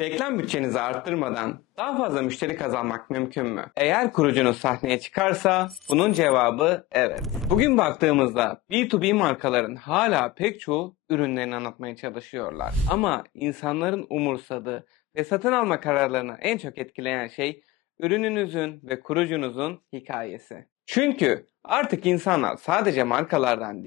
Reklam bütçenizi arttırmadan daha fazla müşteri kazanmak mümkün mü? Eğer kurucunuz sahneye çıkarsa bunun cevabı evet. Bugün baktığımızda B2B markaların hala pek çoğu ürünlerini anlatmaya çalışıyorlar. Ama insanların umursadığı ve satın alma kararlarını en çok etkileyen şey ürününüzün ve kurucunuzun hikayesi. Çünkü artık insanlar sadece markalardan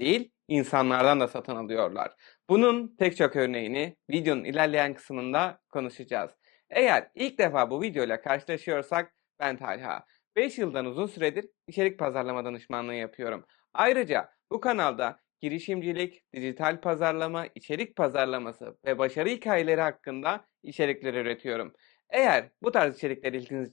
değil, insanlardan da satın alıyorlar. Bunun pek çok örneğini videonun ilerleyen kısmında konuşacağız. Eğer ilk defa bu videoyla karşılaşıyorsak ben Talha. 5 yıldan uzun süredir içerik pazarlama danışmanlığı yapıyorum. Ayrıca bu kanalda girişimcilik, dijital pazarlama, içerik pazarlaması ve başarı hikayeleri hakkında içerikler üretiyorum. Eğer bu tarz içerikler ilginizi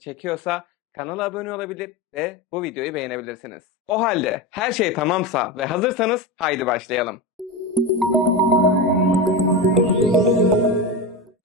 çekiyorsa kanala abone olabilir ve bu videoyu beğenebilirsiniz. O halde her şey tamamsa ve hazırsanız haydi başlayalım.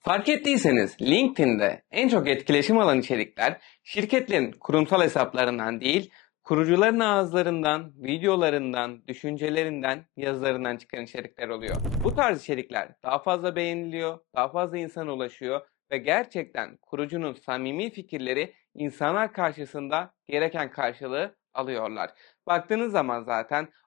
Fark ettiyseniz LinkedIn'de en çok etkileşim alan içerikler şirketlerin kurumsal hesaplarından değil, kurucuların ağızlarından, videolarından, düşüncelerinden, yazılarından çıkan içerikler oluyor. Bu tarz içerikler daha fazla beğeniliyor, daha fazla insana ulaşıyor ve gerçekten kurucunun samimi fikirleri insanlar karşısında gereken karşılığı alıyorlar. Baktığınız zaman zaten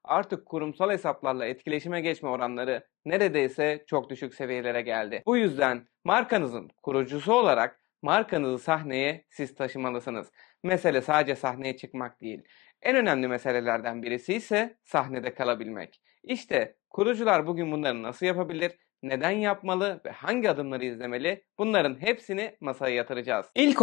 artık kurumsal hesaplarla etkileşime geçme oranları neredeyse çok düşük seviyelere geldi. Bu yüzden markanızın kurucusu olarak markanızı sahneye siz taşımalısınız. Mesele sadece sahneye çıkmak değil. En önemli meselelerden birisi ise sahnede kalabilmek. İşte kurucular bugün bunları nasıl yapabilir? Neden yapmalı ve hangi adımları izlemeli? Bunların hepsini masaya yatıracağız. İlk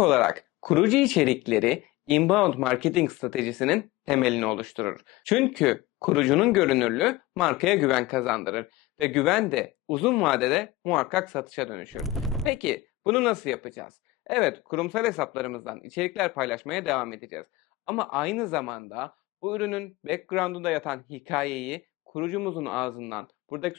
olarak kurucu içerikleri inbound marketing stratejisinin temelini oluşturur. Çünkü kurucunun görünürlüğü markaya güven kazandırır ve güven de uzun vadede muhakkak satışa dönüşür. Peki bunu nasıl yapacağız? Evet, kurumsal hesaplarımızdan içerikler paylaşmaya devam edeceğiz. Ama aynı zamanda bu ürünün background'unda yatan hikayeyi kurucumuzun ağzından buradaki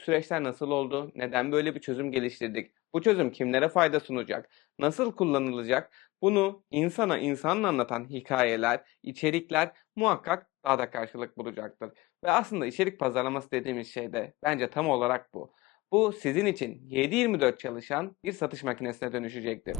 süreçler nasıl oldu, neden böyle bir çözüm geliştirdik, bu çözüm kimlere fayda sunacak, nasıl kullanılacak, bunu insana insanla anlatan hikayeler, içerikler muhakkak daha da karşılık bulacaktır. Ve aslında içerik pazarlaması dediğimiz şey de bence tam olarak bu. Bu sizin için 7-24 çalışan bir satış makinesine dönüşecektir.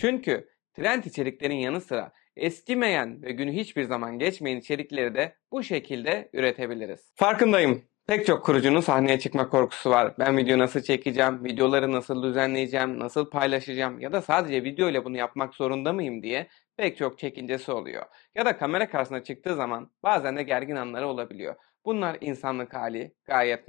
Çünkü trend içeriklerin yanı sıra eskimeyen ve günü hiçbir zaman geçmeyen içerikleri de bu şekilde üretebiliriz. Farkındayım. Pek çok kurucunun sahneye çıkma korkusu var. Ben video nasıl çekeceğim, videoları nasıl düzenleyeceğim, nasıl paylaşacağım ya da sadece video ile bunu yapmak zorunda mıyım diye pek çok çekincesi oluyor. Ya da kamera karşısına çıktığı zaman bazen de gergin anları olabiliyor. Bunlar insanlık hali, gayet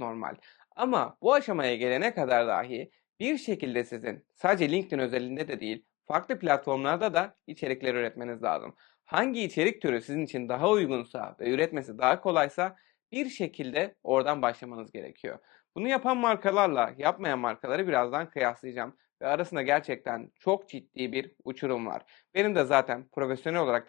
normal. Ama bu aşamaya gelene kadar dahi bir şekilde sizin sadece LinkedIn özelinde de değil, farklı platformlarda da içerikler üretmeniz lazım. Hangi içerik türü sizin için daha uygunsa ve üretmesi daha kolaysa bir şekilde oradan başlamanız gerekiyor. Bunu yapan markalarla yapmayan markaları birazdan kıyaslayacağım ve arasında gerçekten çok ciddi bir uçurum var. Benim de zaten profesyonel olarak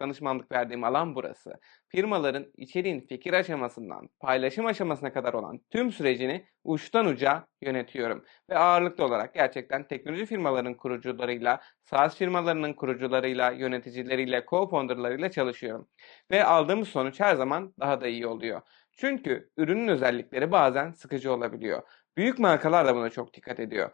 danışmanlık verdiğim alan burası. Firmaların içeriğin fikir aşamasından paylaşım aşamasına kadar olan tüm sürecini uçtan uca yönetiyorum. Ve ağırlıklı olarak gerçekten teknoloji firmaların kurucularıyla, SaaS firmalarının kurucularıyla, yöneticileriyle, co-founderlarıyla çalışıyorum. Ve aldığımız sonuç her zaman daha da iyi oluyor. Çünkü ürünün özellikleri bazen sıkıcı olabiliyor. Büyük markalar da buna çok dikkat ediyor.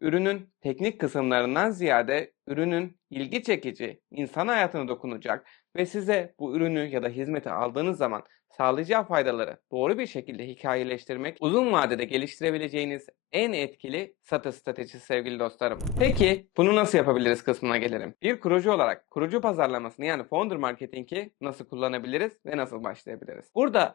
Ürünün teknik kısımlarından ziyade ürünün ilgi çekici, insan hayatına dokunacak ve size bu ürünü ya da hizmeti aldığınız zaman sağlayacağı faydaları doğru bir şekilde hikayeleştirmek uzun vadede geliştirebileceğiniz en etkili satış stratejisi sevgili dostlarım. Peki bunu nasıl yapabiliriz kısmına gelelim. Bir kurucu olarak kurucu pazarlamasını yani founder marketingi nasıl kullanabiliriz ve nasıl başlayabiliriz? Burada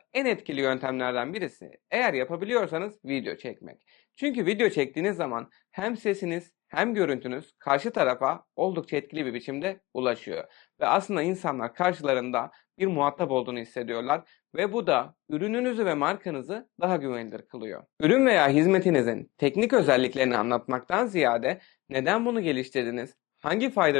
en etkili yöntemlerden birisi eğer yapabiliyorsanız video çekmek. Çünkü video çektiğiniz zaman hem sesiniz hem görüntünüz karşı tarafa oldukça etkili bir biçimde ulaşıyor. Ve aslında insanlar karşılarında bir muhatap olduğunu hissediyorlar ve bu da ürününüzü ve markanızı daha güvenilir kılıyor. Ürün veya hizmetinizin teknik özelliklerini anlatmaktan ziyade neden bunu geliştirdiniz, hangi fayda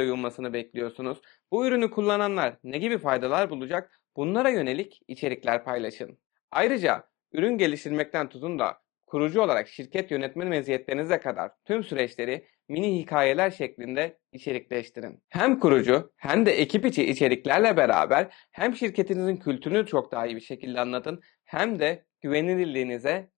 uyulmasını bekliyorsunuz, bu ürünü kullananlar ne gibi faydalar bulacak bunlara yönelik içerikler paylaşın. Ayrıca ürün geliştirmekten tutun da kurucu olarak şirket yönetmen meziyetlerinize kadar tüm süreçleri mini hikayeler şeklinde içerikleştirin. Hem kurucu hem de ekip içi içeriklerle beraber hem şirketinizin kültürünü çok daha iyi bir şekilde anlatın hem de güvenilirliğinize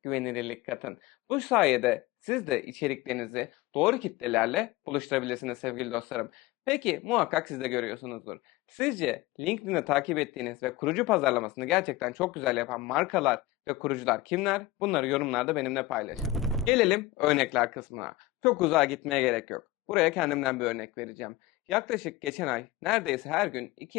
güvenilirlik katın. Bu sayede siz de içeriklerinizi doğru kitlelerle buluşturabilirsiniz sevgili dostlarım. Peki muhakkak siz de görüyorsunuzdur. Sizce LinkedIn'de takip ettiğiniz ve kurucu pazarlamasını gerçekten çok güzel yapan markalar ve kurucular kimler? Bunları yorumlarda benimle paylaşın. Gelelim örnekler kısmına. Çok uzağa gitmeye gerek yok. Buraya kendimden bir örnek vereceğim. Yaklaşık geçen ay neredeyse her gün 2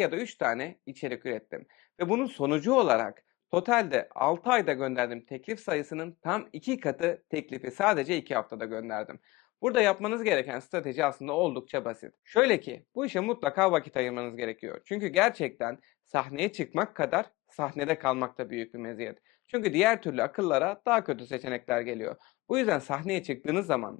ya da 3 tane içerik ürettim. Ve bunun sonucu olarak totalde 6 ayda gönderdiğim teklif sayısının tam 2 katı teklifi sadece 2 haftada gönderdim. Burada yapmanız gereken strateji aslında oldukça basit. Şöyle ki bu işe mutlaka vakit ayırmanız gerekiyor. Çünkü gerçekten sahneye çıkmak kadar sahnede kalmak da büyük bir meziyet. Çünkü diğer türlü akıllara daha kötü seçenekler geliyor. Bu yüzden sahneye çıktığınız zaman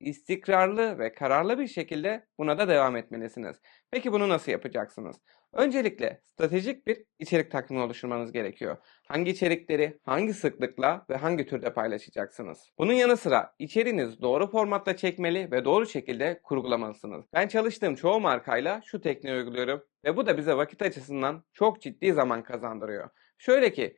istikrarlı ve kararlı bir şekilde buna da devam etmelisiniz. Peki bunu nasıl yapacaksınız? Öncelikle stratejik bir içerik takvimi oluşturmanız gerekiyor. Hangi içerikleri, hangi sıklıkla ve hangi türde paylaşacaksınız? Bunun yanı sıra içeriğiniz doğru formatta çekmeli ve doğru şekilde kurgulamalısınız. Ben çalıştığım çoğu markayla şu tekniği uyguluyorum ve bu da bize vakit açısından çok ciddi zaman kazandırıyor. Şöyle ki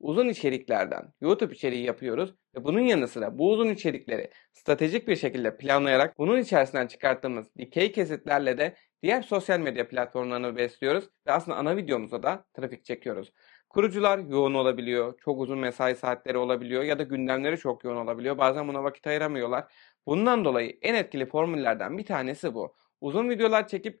uzun içeriklerden YouTube içeriği yapıyoruz ve bunun yanı sıra bu uzun içerikleri stratejik bir şekilde planlayarak bunun içerisinden çıkarttığımız dikey kesitlerle de diğer sosyal medya platformlarını besliyoruz ve aslında ana videomuza da trafik çekiyoruz. Kurucular yoğun olabiliyor, çok uzun mesai saatleri olabiliyor ya da gündemleri çok yoğun olabiliyor. Bazen buna vakit ayıramıyorlar. Bundan dolayı en etkili formüllerden bir tanesi bu. Uzun videolar çekip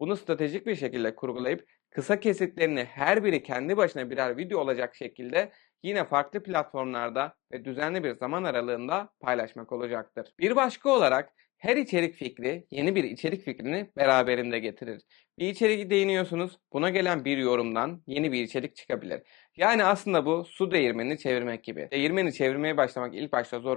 bunu stratejik bir şekilde kurgulayıp kısa kesitlerini her biri kendi başına birer video olacak şekilde yine farklı platformlarda ve düzenli bir zaman aralığında paylaşmak olacaktır. Bir başka olarak her içerik fikri yeni bir içerik fikrini beraberinde getirir. Bir içeriği değiniyorsunuz, buna gelen bir yorumdan yeni bir içerik çıkabilir. Yani aslında bu su değirmenini çevirmek gibi. Değirmeni çevirmeye başlamak ilk başta zor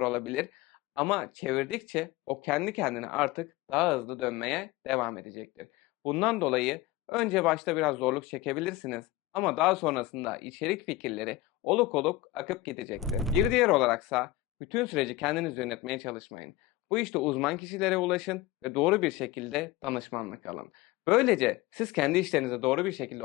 olabilir ama çevirdikçe o kendi kendine artık daha hızlı dönmeye devam edecektir. Bundan dolayı önce başta biraz zorluk çekebilirsiniz ama daha sonrasında içerik fikirleri oluk oluk akıp gidecektir. Bir diğer olaraksa bütün süreci kendiniz yönetmeye çalışmayın. Bu işte uzman kişilere ulaşın ve doğru bir şekilde danışmanlık alın. Böylece siz kendi işlerinize doğru bir şekilde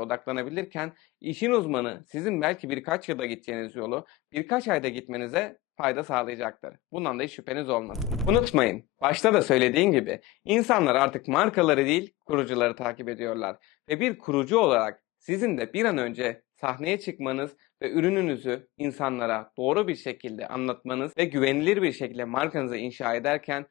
odaklanabilirken işin uzmanı sizin belki birkaç yılda gideceğiniz yolu birkaç ayda gitmenize fayda sağlayacaktır. Bundan da hiç şüpheniz olmasın. Unutmayın, başta da söylediğim gibi insanlar artık markaları değil kurucuları takip ediyorlar. Ve bir kurucu olarak sizin de bir an önce sahneye çıkmanız ve ürününüzü insanlara doğru bir şekilde anlatmanız ve güvenilir bir şekilde markanızı inşa ederken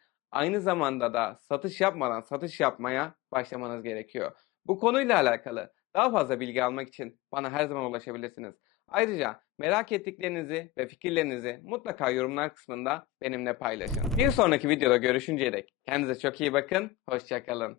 aynı zamanda da satış yapmadan satış yapmaya başlamanız gerekiyor. Bu konuyla alakalı daha fazla bilgi almak için bana her zaman ulaşabilirsiniz. Ayrıca merak ettiklerinizi ve fikirlerinizi mutlaka yorumlar kısmında benimle paylaşın. Bir sonraki videoda görüşünceye dek kendinize çok iyi bakın, hoşçakalın.